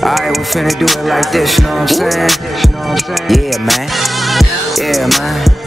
Alright, we finna do it like this, you know what I'm saying? Yeah, man. Yeah, man.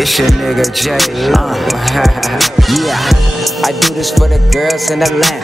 It's your nigga Jay. Uh, yeah. I do this for the girls in Atlanta.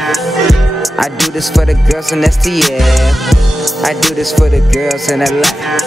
I do this for the girls in STL. I do this for the girls in Atlanta.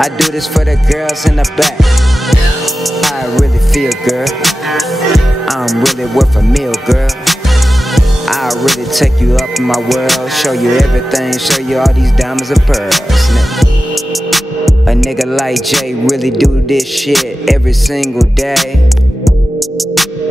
I do this for the girls in the back. I really feel, girl. I'm really worth a meal, girl. I'll really take you up in my world, show you everything, show you all these diamonds and pearls. A nigga like Jay really do this shit every single day.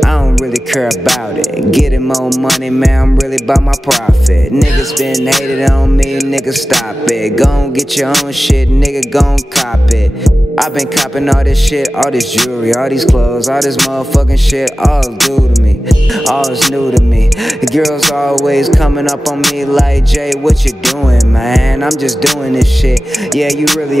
I don't really care about it. Getting more money, man, I'm really about my profit. Niggas been hated on me, nigga, stop it. Gon' get your own shit, nigga, gon' cop it. I been copping all this shit, all this jewelry, all these clothes, all this motherfucking shit, all due to me. All is new to me. The girls always coming up on me like, Jay, what you doing, man? I'm just doing this shit. Yeah, you really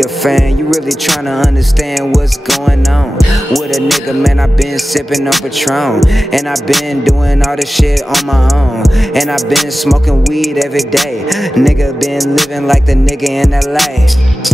a fan, you really trying to understand what's going on. With a nigga, man, I've been sipping on Patron. And I've been doing all this shit on my own. And I've been smoking weed every day. Nigga been living like the nigga in LA.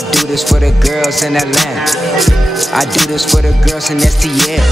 I do this for the girls in Atlanta. I do this for the girls in STL.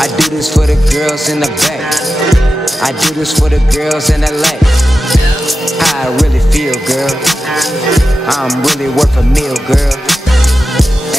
I do this for the girls in the back. I do this for the girls in LA. How I really feel, girl. I'm really worth a meal, girl.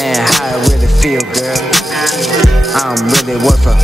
And how I really feel, girl. I'm really worth a.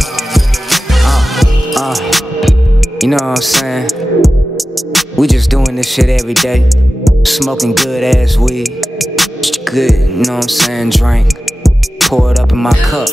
Uh, uh. You know what I'm saying? We just doing this shit every day. Smoking good ass weed. Good, know what I'm saying? Drink. Pour it up in my cup.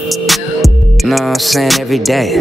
Know what I'm saying? Every day.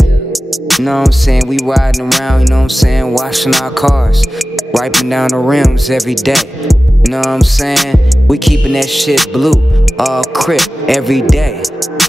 Know what I'm saying? We riding around, you know what I'm saying? Washing our cars, wiping down the rims every day. You know what I'm saying? We keeping that shit blue, all crip every day.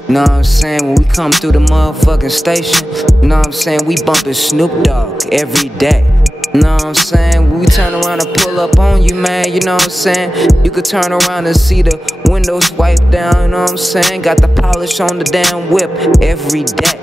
Know what I'm saying? When we come through the motherfucking station, know what I'm saying? We bumping Snoop Dogg every day. Know what I'm saying? We turn around and pull up on you, man, you know what I'm saying? You could turn around and see the windows wiped down, you know what I'm saying? Got the polish on the damn whip every day.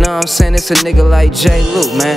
Know what I'm saying? It's a nigga like Jaylou, man.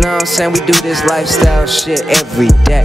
Know what I'm saying? We do this lifestyle shit every day.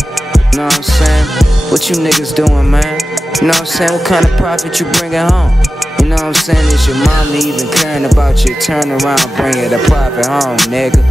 Know what I'm saying? What you niggas doing, man? You know what I'm saying? What kind of profit you bringing home? You know what I'm saying? Is your mommy even caring about you? Turn around, bring it a profit home, nigga.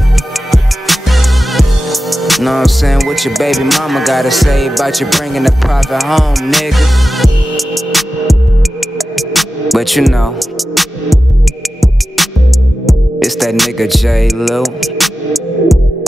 Know what I'm saying? What your baby mama gotta say about you bringing the profit home, nigga? But you know, it's that nigga Jaylou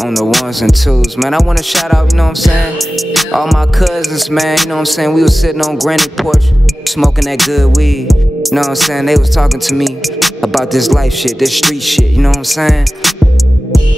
on the ones and twos. Man, I wanna shout out, you know what I'm saying? All my cousins, man, you know what I'm saying? We was sitting on granny porch, smoking that good weed. You know what I'm saying? They was talking to me about this life shit, this street shit, you know what I'm saying?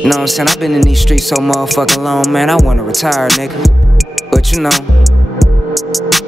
Know what I'm saying? I've been in these streets so motherfucking long, man. I wanna retire, nigga. But you know,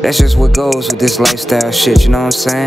that's just what goes with this lifestyle shit, you know what I'm saying?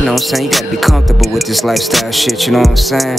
You know what I'm saying? You gotta be comfortable with this lifestyle shit, you know what I'm saying?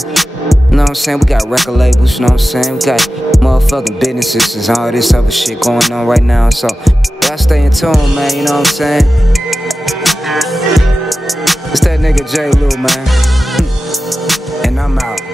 You know what I'm saying? We got record labels, you know what I'm saying? We got motherfucking businesses and all this other shit going on right now, so y'all stay in tune, man, you know what I'm saying? It's that nigga Jaylou, man. and I'm out.